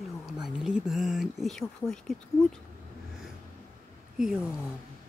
Hallo meine Lieben, ich hoffe euch geht's gut. Ja,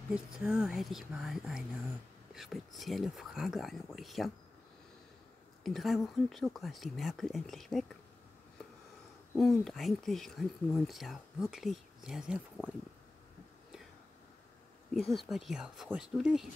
jetzt äh, hätte ich mal eine spezielle Frage an euch, ja? In drei Wochen circa ist die Merkel endlich weg. Und eigentlich könnten wir uns ja wirklich sehr, sehr freuen. Wie ist es bei dir? Freust du dich?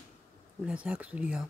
Oder sagst du dir,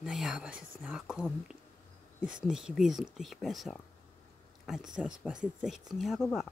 naja, was jetzt nachkommt, ist nicht wesentlich besser? Als das, was jetzt 16 Jahre war.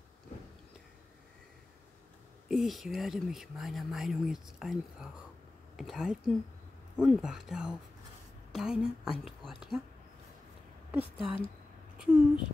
Ich werde mich meiner Meinung jetzt einfach enthalten und warte auf deine Antwort, ja? Bis dann. Tschüss.